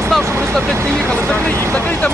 постав, щоб вони блядь, не їхали. Закрий, закрийте.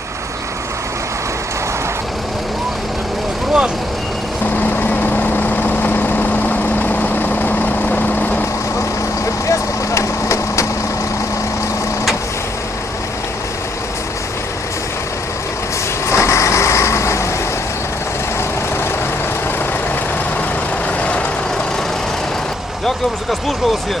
Дякую, що така служба у вас є.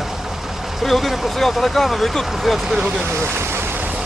Три години простояв тараканові і тут простояв 4 години вже.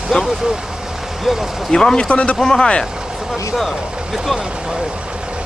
Дякую, що є нас. І вам ніхто не допомагає. Це, так, ніхто не допомагає.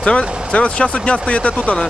Це ви, це ви з часу дня стоїте тут, а не?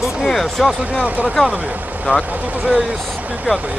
Тут ні, з часу дня тараканові, Так. а тут уже із півп'ятої.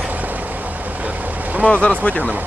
Ну, ми вас зараз витягнемо.